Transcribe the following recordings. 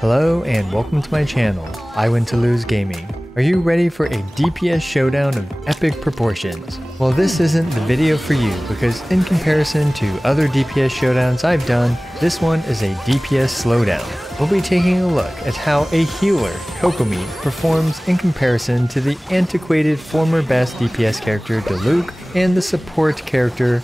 Hello and welcome to my channel, I Win to Lose Gaming. Are you ready for a DPS showdown of epic proportions? Well this isn't the video for you because in comparison to other DPS showdowns I've done, this one is a DPS slowdown. We'll be taking a look at how a healer, Kokomi, performs in comparison to the antiquated former best DPS character Diluc and the support character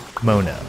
Mona.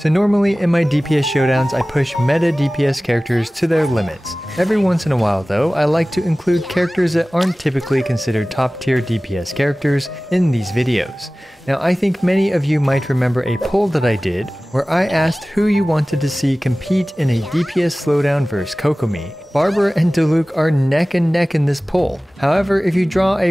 So normally in my DPS showdowns I push meta DPS characters to their limits. Every once in a while though, I like to include characters that aren't typically considered top tier DPS characters in these videos. Now I think many of you might remember a poll that I did where I asked who you wanted to see compete in a DPS slowdown versus Kokomi. Barbara and Diluc are neck and neck in this poll. However, if you draw a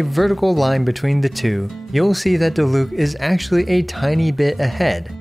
vertical line between the two, you'll see that Diluc is actually a tiny bit ahead.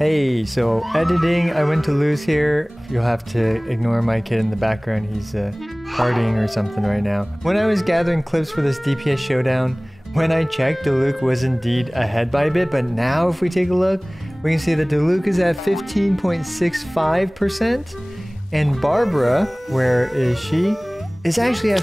Hey, so editing, I Win to Lose here. You'll have to ignore my kid in the background. He's uh, partying or something right now. When I was gathering clips for this DPS showdown, when I checked, Diluc was indeed ahead by a bit, but now if we take a look, we can see that Diluc is at 15.65%, and Barbara, where is she, is actually at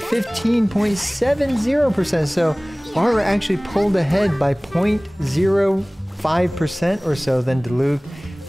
15.70%. So Barbara actually pulled ahead by 0.0 5% or so than Diluc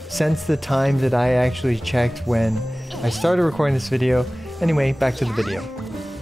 since the time that I actually checked when I started recording this video. Anyway, back to the video.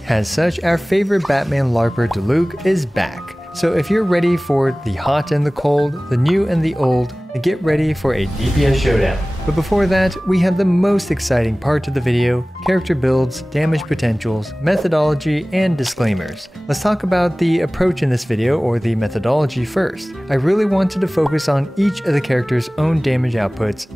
As such, our favorite Batman LARPer Diluc is back. So if you're ready for the hot and the cold, the new and the old, get ready for a DPS showdown. But before that, we have the most exciting part of the video, character builds, damage potentials, methodology, and disclaimers. Let's talk about the approach in this video, or the methodology first. I really wanted to focus on each of the character's own damage outputs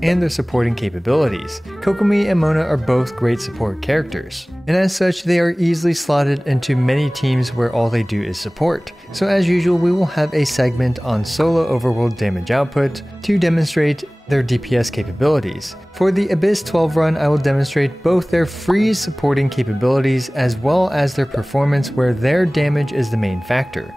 and their supporting capabilities. Kokomi and Mona are both great support characters, and as such they are easily slotted into many teams where all they do is support. So as usual we will have a segment on solo overworld damage output to demonstrate their DPS capabilities. For the Abyss 12 run, I will demonstrate both their freeze supporting capabilities as well as their performance where their damage is the main factor.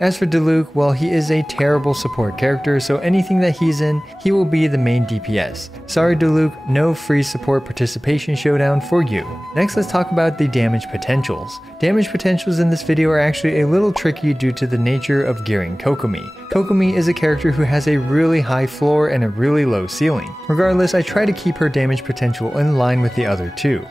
As for Diluc, well he is a terrible support character so anything that he's in, he will be the main DPS. Sorry Diluc, no free support participation showdown for you. Next let's talk about the damage potentials. Damage potentials in this video are actually a little tricky due to the nature of gearing Kokomi. Kokomi is a character who has a really high floor and a really low ceiling. Regardless, I try to keep her damage potential in line with the other two.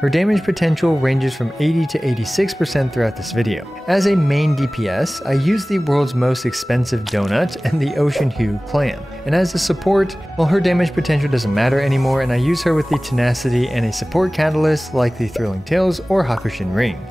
Her damage potential ranges from 80 to 86% throughout this video. As a main DPS, I use the world's most expensive donut and the Ocean Hue clam. And as a support, well her damage potential doesn't matter anymore and I use her with the Tenacity and a support catalyst like the Thrilling Tales or Hakushin Ring.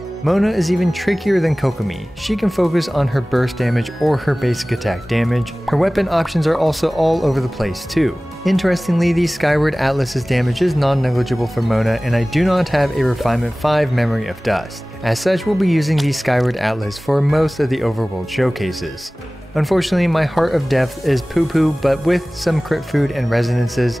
Mona is even trickier than Kokomi. She can focus on her burst damage or her basic attack damage. Her weapon options are also all over the place too. Interestingly, the Skyward Atlas's damage is non-negligible for Mona and I do not have a Refinement 5 Memory of Dust. As such, we'll be using the Skyward Atlas for most of the overworld showcases. Unfortunately, my Heart of Death is poo-poo, but with some crit food and resonances,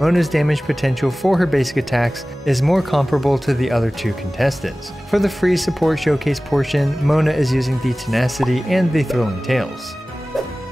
Mona's damage potential for her basic attacks is more comparable to the other two contestants. For the free support showcase portion, Mona is using the Tenacity and the Thrilling Tales.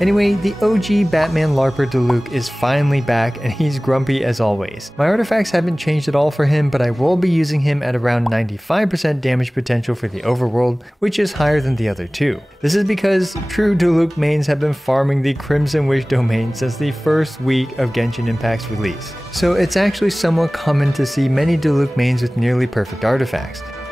Anyway, the OG Batman LARPer Diluc is finally back and he's grumpy as always. My artifacts haven't changed at all for him, but I will be using him at around 95% damage potential for the overworld, which is higher than the other two. This is because true Diluc mains have been farming the Crimson Wish domain since the first week of Genshin Impact's release. So it's actually somewhat common to see many Diluc mains with nearly perfect artifacts.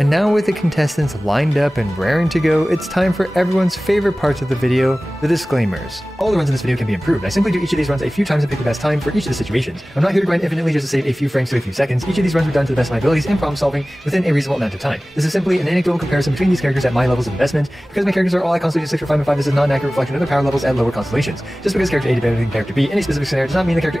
And now with the contestants lined up and raring to go, it's time for everyone's favorite parts of the video, the disclaimers. All the runs in this video can be improved. I simply do each of these runs a few times and pick the best time for each of the situations. I'm not here to grind infinitely just to save a few frames to a few seconds. Each of these runs were done to the best of my abilities and problem solving within a reasonable amount of time. This is simply an anecdotal comparison between these characters at my levels of investment. Because my characters are all at constellation 6 or 5 and 5, this is not an accurate reflection of their power levels at lower constellations. Just because character A is better than character B in a specific scenario does not mean the character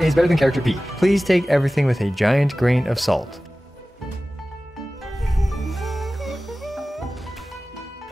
A is better than character B. Please take everything with a giant grain of salt.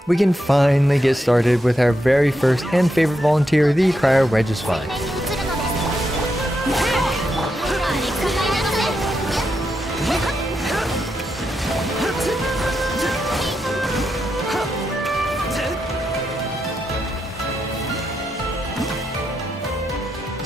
We can finally get started with our very first and favorite volunteer, the Cryo Regisvine.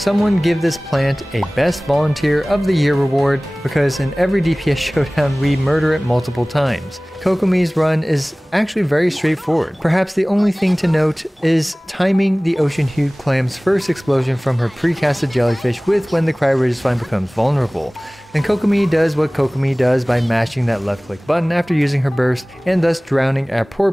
Someone give this plant a Best Volunteer of the Year reward because in every DPS showdown we murder it multiple times. Kokomi's run is actually very straightforward. Perhaps the only thing to note is timing the Ocean Hued Clam's first explosion from her precasted jellyfish with when the Cryo Regisvine becomes vulnerable. Then Kokomi does what Kokomi does by mashing that left click button after using her burst and thus drowning our poor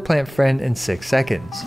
plant friend in 6 seconds.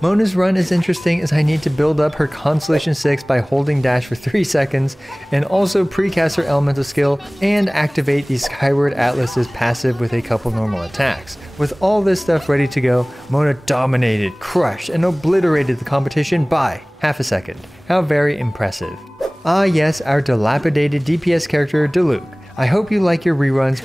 Mona's run is interesting as I need to build up her Constellation 6 by holding dash for 3 seconds and also precast her elemental skill and activate the Skyward Atlas's passive with a couple normal attacks. With all this stuff ready to go, Mona dominated, crushed, and obliterated the competition by half a second. How very impressive. Ah yes, our dilapidated DPS character Diluc. I hope you like your reruns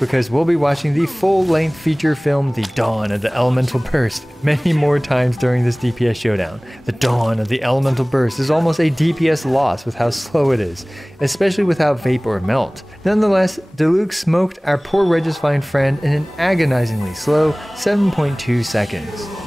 because we'll be watching the full-length feature film The Dawn of the Elemental Burst many more times during this DPS showdown. The Dawn of the Elemental Burst is almost a DPS loss with how slow it is, especially without Vape or Melt. Nonetheless, Diluc smoked our poor Regisvine friend in an agonizingly slow 7.2 seconds.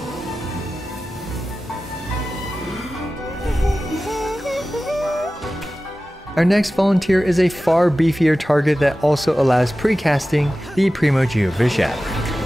Our next volunteer is a far beefier target that also allows precasting the Primo Geovishap.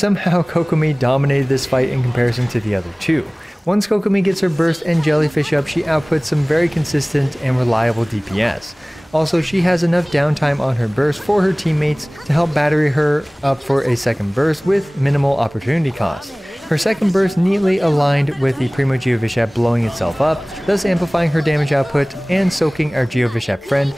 Somehow Kokomi dominated this fight in comparison to the other two. Once Kokomi gets her burst and jellyfish up, she outputs some very consistent and reliable DPS. Also, she has enough downtime on her burst for her teammates to help battery her up for a second burst with minimal opportunity cost. Her second burst neatly aligned with the Primo Geovishap blowing itself up, thus amplifying her damage output and soaking our Geovishap friend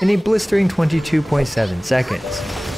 in a blistering 22.7 seconds.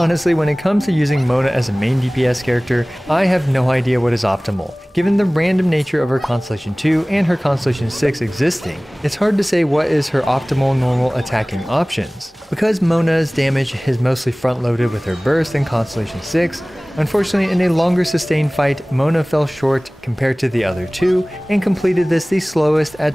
Honestly, when it comes to using Mona as a main DPS character, I have no idea what is optimal. Given the random nature of her Constellation 2 and her Constellation 6 existing, it's hard to say what is her optimal normal attacking options. Because Mona's damage is mostly front loaded with her burst in Constellation 6, Unfortunately, in a longer sustained fight, Mona fell short compared to the other two and completed this the slowest at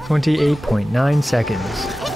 28.9 seconds.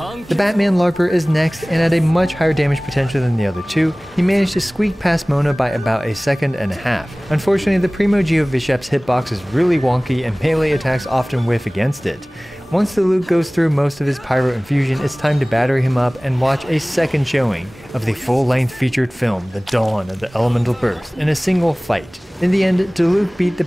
The Batman Larper is next and at a much higher damage potential than the other two, he managed to squeak past Mona by about a second and a half. Unfortunately, the Primo Geovishap's hitbox is really wonky and melee attacks often whiff against it. Once Diluc goes through most of his Pyro Infusion, it's time to battery him up and watch a second showing of the full-length featured film, The Dawn of the Elemental Burst, in a single fight. In the end, Diluc beat the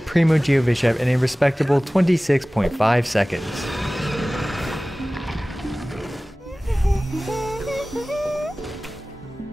Primo Geovishap in a respectable 26.5 seconds.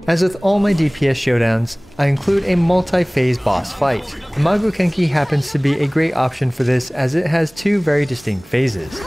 As with all my DPS showdowns, I include a multi-phase boss fight. The Maguu Kenki happens to be a great option for this as it has two very distinct phases.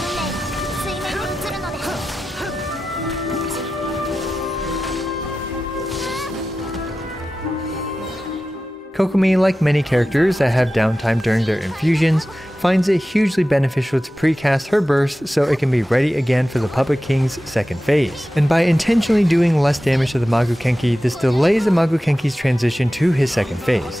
Kokomi, like many characters that have downtime during their infusions, finds it hugely beneficial to precast her burst so it can be ready again for the Puppet King's second phase. And by intentionally doing less damage to the Maguu Kenki, this delays the Maguu Kenki's transition to his second phase.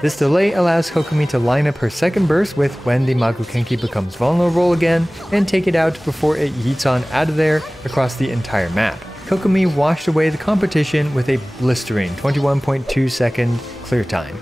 This delay allows Kokomi to line up her second burst with when the Maguu Kenki becomes vulnerable again and take it out before it yeets on out of there across the entire map. Kokomi washed away the competition with a blistering 21.2 second clear time.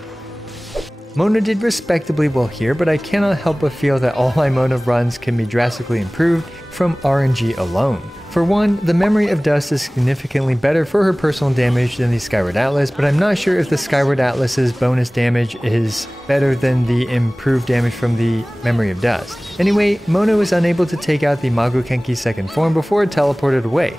Mona did respectably well here, but I cannot help but feel that all my Mona runs can be drastically improved from RNG alone. For one, the Memory of Dust is significantly better for her personal damage than the Skyward Atlas, but I'm not sure if the Skyward Atlas's bonus damage is better than the improved damage from the Memory of Dust. Anyway, Mona was unable to take out the Maguu Kenki's second form before it teleported away.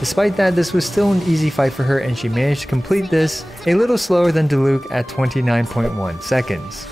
Despite that, this was still an easy fight for her and she managed to complete this a little slower than Diluc at 29.1 seconds.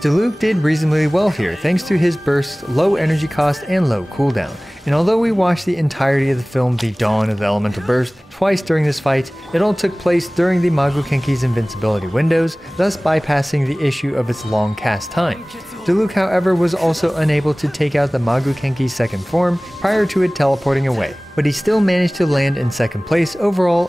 Diluc did reasonably well here thanks to his burst, low energy cost, and low cooldown. And although we watched the entirety of the film The Dawn of the Elemental Burst twice during this fight, it all took place during the Maguu Kenki's invincibility windows, thus bypassing the issue of its long cast time. Diluc however was also unable to take out the Maguu Kenki's second form prior to it teleporting away, but he still managed to land in second place overall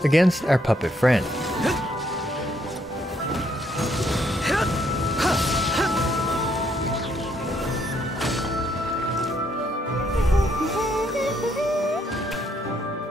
against our puppet friend.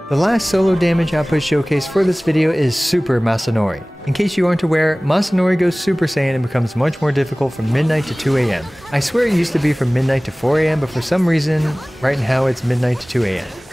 The last solo damage output showcase for this video is Super Masanori. In case you aren't aware, Masanori goes Super Saiyan and becomes much more difficult from midnight to 2am. I swear it used to be from midnight to 4am, but for some reason, right now it's midnight to 2am.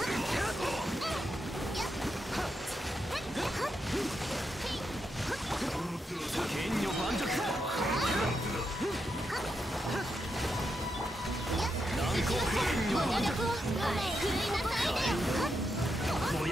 ステー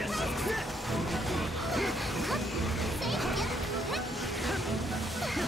ジで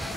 す。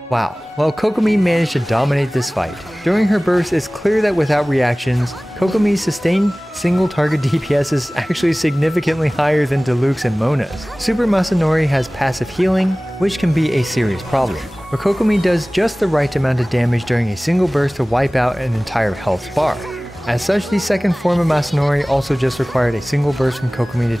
Wow, well Kokomi managed to dominate this fight. During her burst, it's clear that without reactions, Kokomi's sustained single target DPS is actually significantly higher than Diluc's and Mona's. Super Masanori has passive healing, which can be a serious problem. But Kokomi does just the right amount of damage during a single burst to wipe out an entire health bar. As such, the second form of Masanori also just required a single burst from Kokomi to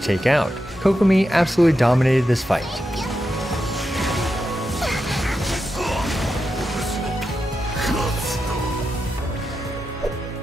take out. Kokomi absolutely dominated this fight.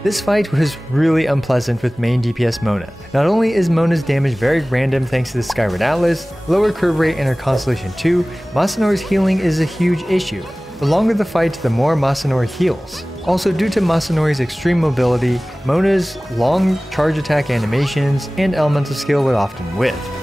This fight was really unpleasant with main DPS Mona. Not only is Mona's damage very random thanks to the Skyward Atlas, lower curve rate in her Constellation 2, Masanori's healing is a huge issue. The longer the fight, the more Masanori heals. Also due to Masanori's extreme mobility, Mona's long charge attack animations and elemental skill would often whiff.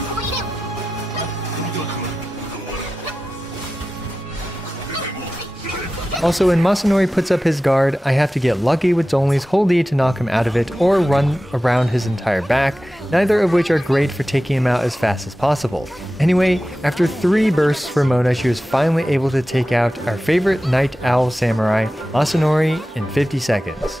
Also, when Masanori puts up his guard, I have to get lucky with Zhongli's hold E to knock him out of it or run around his entire back, neither of which are great for taking him out as fast as possible. Anyway, after three bursts for Mona, she was finally able to take out our favorite Night Owl Samurai, Masanori, in 50 seconds.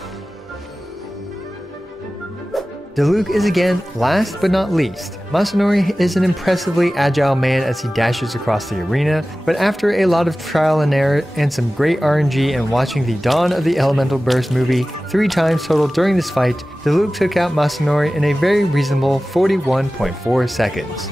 Diluc is again last but not least. Masanori is an impressively agile man as he dashes across the arena, but after a lot of trial and error and some great RNG and watching the Dawn of the Elemental Burst movie three times total during this fight, Diluc took out Masanori in a very reasonable 41.4 seconds.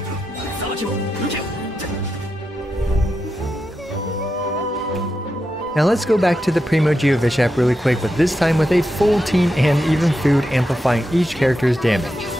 Now let's go back to the Primo Geovishap really quick, but this time with a full team and even food amplifying each character's damage.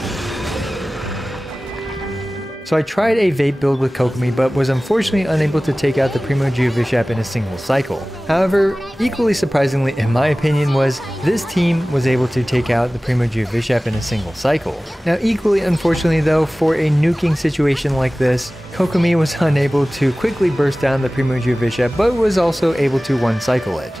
So I tried a vape build with Kokomi but was unfortunately unable to take out the Primo Geovishap in a single cycle. However, equally surprisingly in my opinion was this team was able to take out the Primo Geovishap in a single cycle. Now equally unfortunately though, for a nuking situation like this, Kokomi was unable to quickly burst down the Primo Geovishap but was also able to one cycle it.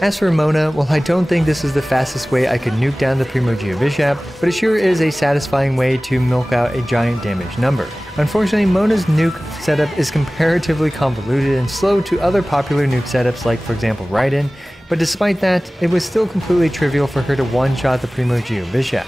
As for Mona, well I don't think this is the fastest way I could nuke down the Primo Geovishap, but it sure is a satisfying way to milk out a giant damage number. Unfortunately, Mona's nuke setup is comparatively convoluted and slow to other popular nuke setups like for example Raiden, but despite that, it was still completely trivial for her to one-shot the Primo Geovishap.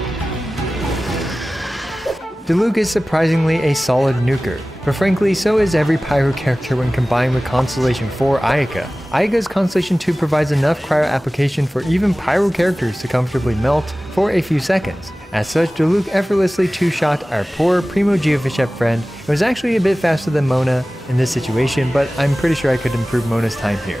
Diluc is surprisingly a solid nuker, but frankly so is every Pyro character when combined with Constellation 4 Ayaka. Ayaka's Constellation 2 provides enough cryo application for even Pyro characters to comfortably melt for a few seconds. As such, Diluc effortlessly two-shot our poor Primo Geovishap friend. It was actually a bit faster than Mona in this situation, but I'm pretty sure I could improve Mona's time here.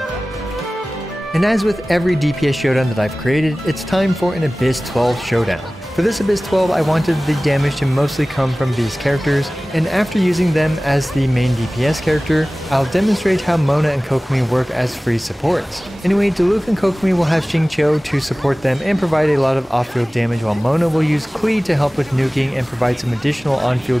And as with every DPS showdown that I've created, it's time for an Abyss 12 showdown. For this Abyss 12, I wanted the damage to mostly come from these characters, and after using them as the main DPS character, I'll demonstrate how Mona and Kokomi work as free supports. Anyway, Diluc and Kokomi will have Xingqiu to support them and provide a lot of off-field damage while Mona will use Klee to help with nuking and provide some additional on-field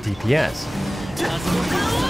DPS.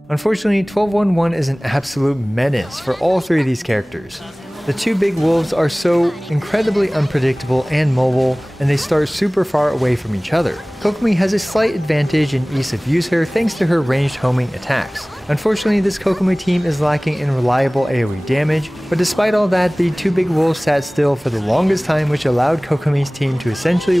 Unfortunately, 1211 is an absolute menace for all three of these characters. The two big wolves are so incredibly unpredictable and mobile, and they start super far away from each other. Kokomi has a slight advantage in ease of use here thanks to her ranged homing attacks. Unfortunately, this Kokomi team is lacking in reliable AoE damage, but despite all that, the two big wolves sat still for the longest time which allowed Kokomi's team to essentially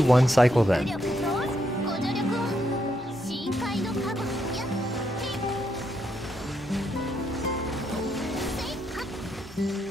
one-cycle them. thank mm -hmm. you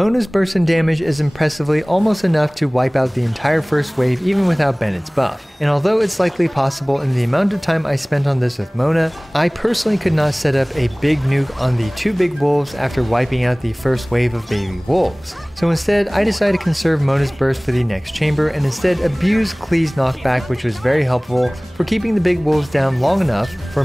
Mona's burst and damage is impressively almost enough to wipe out the entire first wave even without Bennett's buff. And although it's likely possible in the amount of time I spent on this with Mona, I personally could not set up a big nuke on the two big wolves after wiping out the first wave of baby wolves. So instead, I decided to conserve Mona's burst for the next chamber and instead abuse Klee's knockback which was very helpful for keeping the big wolves down long enough for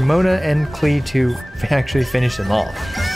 Mona and Klee to actually finish them off.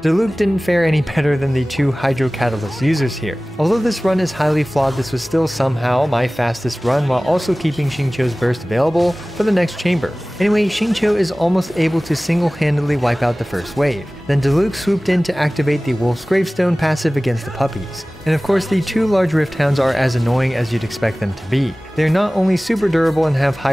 Diluc didn't fare any better than the two Hydro Catalyst users here. Although this run is highly flawed, this was still somehow my fastest run while also keeping Xingqiu's burst available for the next chamber. Anyway, Xingqiu is almost able to single-handedly wipe out the first wave. Then Diluc swooped in to activate the Wolf's Gravestone passive against the puppies. And of course the two large Rift Hounds are as annoying as you'd expect them to be. They're not only super durable and have high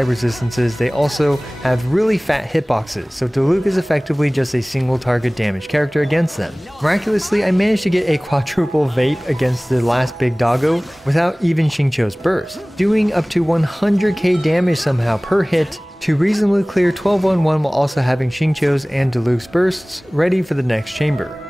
resistances, they also have really fat hitboxes, so Diluc is effectively just a single target damage character against them. Miraculously, I managed to get a quadruple vape against the last big doggo without even Xingqiu's burst, doing up to 100k damage somehow per hit to reasonably clear 1211 while also having Xingqiu's and Diluc's bursts ready for the next chamber.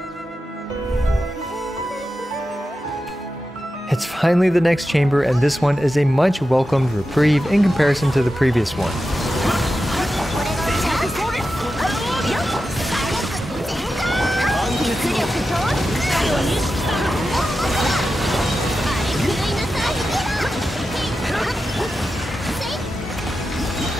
It's finally the next chamber and this one is a much welcomed reprieve in comparison to the previous one.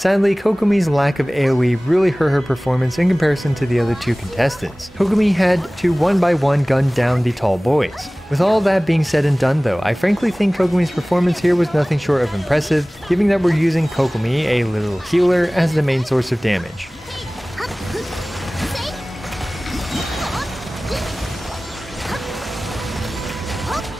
Sadly, Kokomi's lack of AoE really hurt her performance in comparison to the other two contestants. Kokomi had to one by one gun down the tall boys. With all that being said and done though, I frankly think Kokomi's performance here was nothing short of impressive, given that we're using Kokomi, a little healer, as the main source of damage.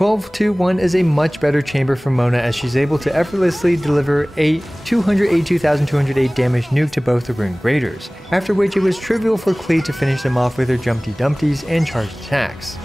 12-2-1 is a much better chamber for Mona as she's able to effortlessly deliver a 282,208 damage nuke to both the Ruin Graders, after which it was trivial for Klee to finish them off with her Jumpty Dumpties and charged attacks.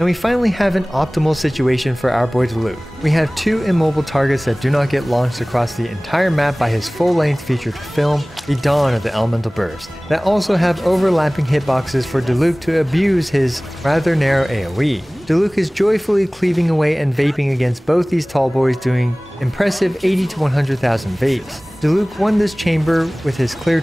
And we finally have an optimal situation for our boy Diluc. We have two immobile targets that do not get launched across the entire map by his full-length featured film, The Dawn of the Elemental Burst, that also have overlapping hitboxes for Diluc to abuse his rather narrow AoE. Diluc is joyfully cleaving away and vaping against both these tall boys doing impressive 80 to 100,000 vapes. Diluc won this chamber with his clear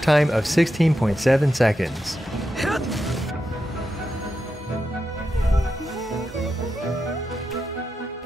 time of 16.7 seconds.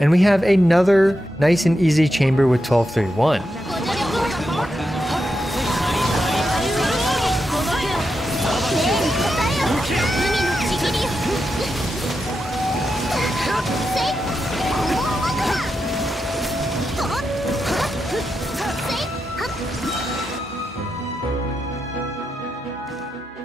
And we have another nice and easy chamber with 1231.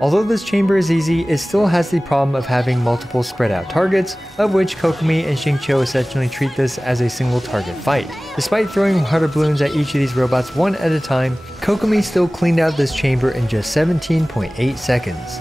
Although this chamber is easy, it still has the problem of having multiple spread out targets, of which Kokomi and Xingqiu essentially treat this as a single target fight. Despite throwing water balloons at each of these robots one at a time, Kokomi still cleaned out this chamber in just 17.8 seconds.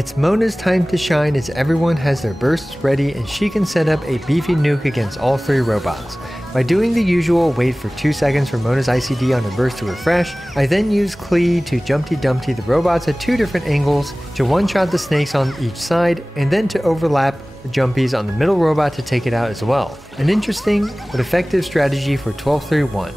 It's Mona's time to shine as everyone has their bursts ready and she can set up a beefy nuke against all three robots. By doing the usual wait for 2 seconds for Mona's ICD on her burst to refresh, I then use Klee to Jumpty Dumpty the robots at two different angles, to one-shot the snakes on each side, and then to overlap the jumpies on the middle robot to take it out as well. An interesting but effective strategy for 1231.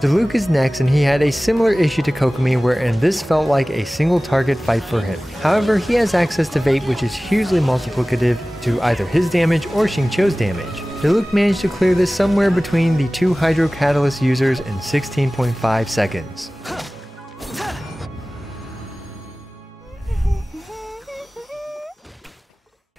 Diluc is next and he had a similar issue to Kokomi wherein this felt like a single target fight for him. However, he has access to Vape which is hugely multiplicative to either his damage or Xingqiu's damage. Diluc managed to clear this somewhere between the two Hydro Catalyst users in 16.5 seconds.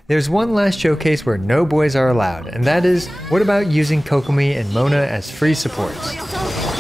There's one last showcase where no boys are allowed, and that is, what about using Kokomi and Mona as free supports?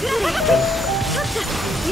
雪を前ううを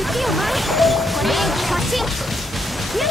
え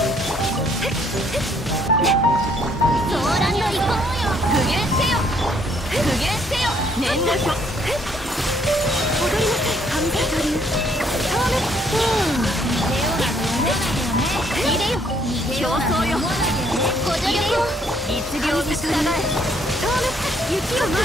雪を前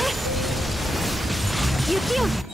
雪を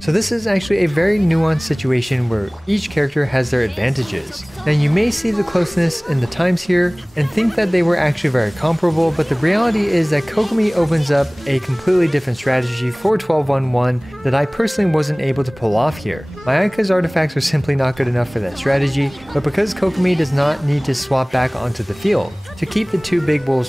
So this is actually a very nuanced situation where each character has their advantages. Now you may see the closeness in the times here and think that they were actually very comparable, but the reality is that Kokomi opens up a completely different strategy for 12-1-1 that I personally wasn't able to pull off here. Ayaka's artifacts are simply not good enough for that strategy, but because Kokomi does not need to swap back onto the field, to keep the two big wolves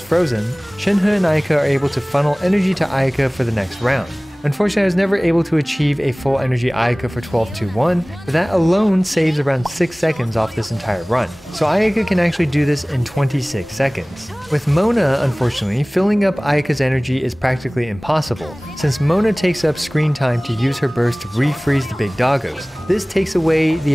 frozen, Shenhe and Ayaka are able to funnel energy to Ayaka for the next round. Unfortunately, I was never able to achieve a full energy Ayaka for 12-2-1, but that alone saves around 6 seconds off this entire run. So Ayaka can actually do this in 26 seconds. With Mona, unfortunately, filling up Ayaka's energy is practically impossible, since Mona takes up screen time to use her burst to refreeze the big doggos. This takes away the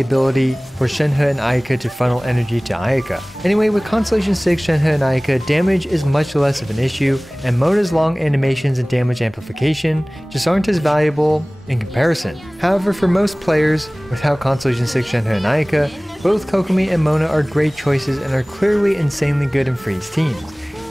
ability for Shenhe and Ayaka to funnel energy to Ayaka. Anyway, with Constellation 6 Shenhe and Ayaka, damage is much less of an issue, and Mona's long animations and damage amplification just aren't as valuable in comparison. However, for most players, without Constellation 6 Shenhe and Ayaka, both Kokomi and Mona are great choices and are clearly insanely good in freeze teams.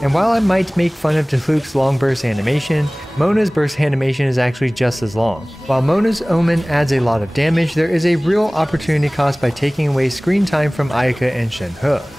And while I might make fun of Diluc's long burst animation, Mona's burst animation is actually just as long. While Mona's Omen adds a lot of damage, there is a real opportunity cost by taking away screen time from Ayaka and Shenhe.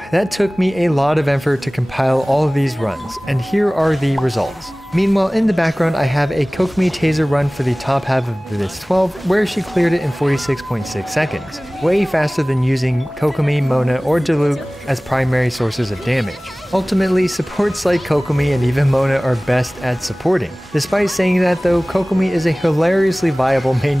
That took me a lot of effort to compile all of these runs, and here are the results. Meanwhile, in the background, I have a Kokomi Taser run for the top half of this 12, where she cleared it in 46.6 seconds, way faster than using Kokomi, Mona, or Diluc as primary sources of damage. Ultimately, supports like Kokomi and even Mona are best at supporting. Despite saying that though, Kokomi is a hilariously viable main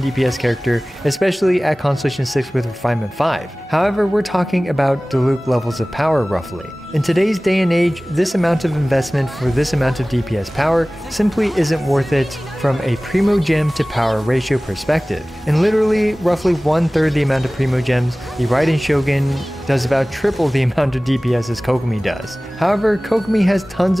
DPS character, especially at Constellation 6 with Refinement 5. However, we're talking about Diluc levels of power roughly. In today's day and age, this amount of investment for this amount of DPS power simply isn't worth it from a Primo Gem to power ratio perspective. And literally, roughly one third the amount of Primo Gems, the Raiden Shogun does about triple the amount of DPS as Kokomi does. However, Kokomi has tons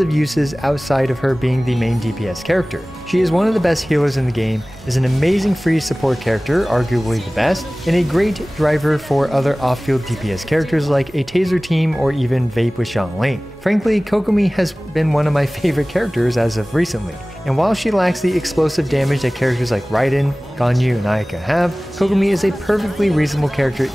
of uses outside of her being the main DPS character. She is one of the best healers in the game, is an amazing free support character, arguably the best, and a great driver for other off-field DPS characters like a Taser team or even Vape with Xiangling. Frankly, Kokomi has been one of my favorite characters as of recently, and while she lacks the explosive damage that characters like Raiden, Ganyu, and Ayaka have, Kokomi is a perfectly reasonable character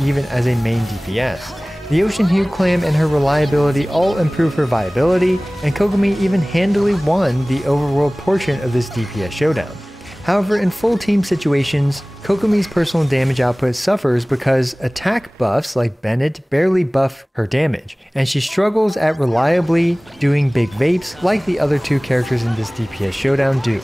even as a main DPS. The Ocean Hue Clam and her reliability all improve her viability, and Kokomi even handily won the overworld portion of this DPS showdown. However, in full team situations, Kokomi's personal damage output suffers because attack buffs like Bennett barely buff her damage, and she struggles at reliably doing big vapes like the other two characters in this DPS showdown do.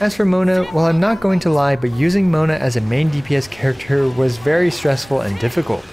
As for Mona, well I'm not going to lie, but using Mona as a main DPS character was very stressful and difficult.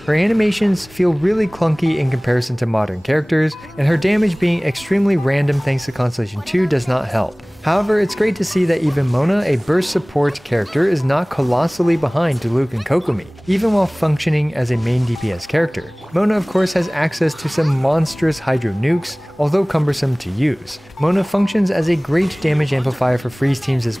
Her animations feel really clunky in comparison to modern characters, and her damage being extremely random thanks to Constellation 2 does not help. However, it's great to see that even Mona, a burst support character, is not colossally behind Diluc and Kokomi, even while functioning as a main DPS character. Mona of course has access to some monstrous Hydro nukes, although cumbersome to use. Mona functions as a great damage amplifier for freeze teams as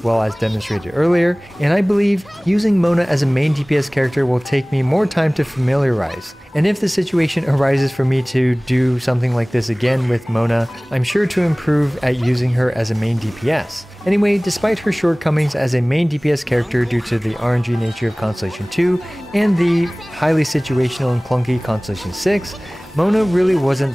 well as demonstrated earlier, and I believe using Mona as a main DPS character will take me more time to familiarize. And if the situation arises for me to do something like this again with Mona, I'm sure to improve at using her as a main DPS. Anyway, despite her shortcomings as a main DPS character due to the RNG nature of Constellation 2 and the highly situational and clunky Constellation 6, Mona really wasn't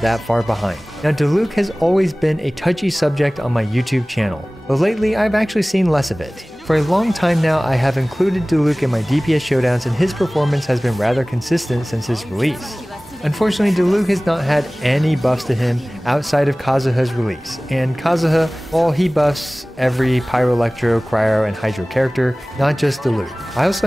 that far behind. Now Diluc has always been a touchy subject on my YouTube channel, but lately I've actually seen less of it. For a long time now, I have included Diluc in my DPS showdowns and his performance has been rather consistent since his release. Unfortunately, Diluc has not had any buffs to him outside of Kazuha's release, and Kazuha, well, he buffs every Pyro Electro, Cryo, and Hydro character, not just Diluc. I also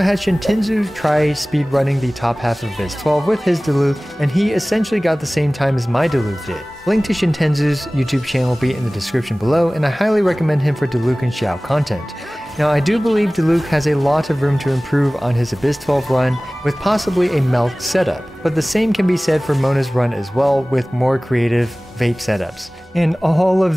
had Shintenzu try speedrunning the top half of Abyss 12 with his Diluc, and he essentially got the same time as my Diluc did. Link to Shintenzu's YouTube channel will be in the description below, and I highly recommend him for Diluc and Xiao content. Now I do believe Diluc has a lot of room to improve on his Abyss 12 run with possibly a melt setup, but the same can be said for Mona's run as well with more creative vape setups. And all of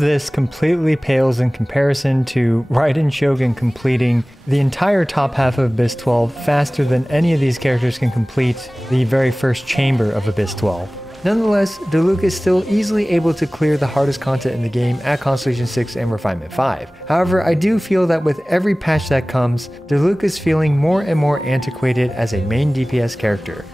this completely pales in comparison to Raiden Shogun completing the entire top half of Abyss 12 faster than any of these characters can complete the very first chamber of Abyss 12. Nonetheless, Diluc is still easily able to clear the hardest content in the game at Constellation 6 and Refinement 5. However, I do feel that with every patch that comes, Diluc is feeling more and more antiquated as a main DPS character.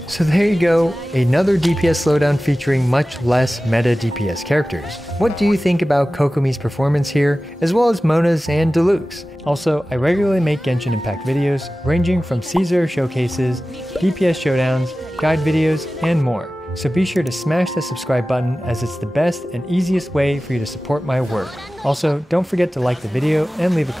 So there you go, another DPS slowdown featuring much less meta DPS characters. What do you think about Kokomi's performance here, as well as Mona's and Diluc's? Also, I regularly make Genshin Impact videos, ranging from Caesar showcases, DPS showdowns, guide videos, and more so be sure to smash the subscribe button as it's the best and easiest way for you to support my work. Also, don't forget to like the video and leave a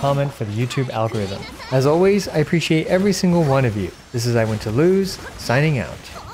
comment for the YouTube algorithm. As always, I appreciate every single one of you. This is I Win to Lose, signing out.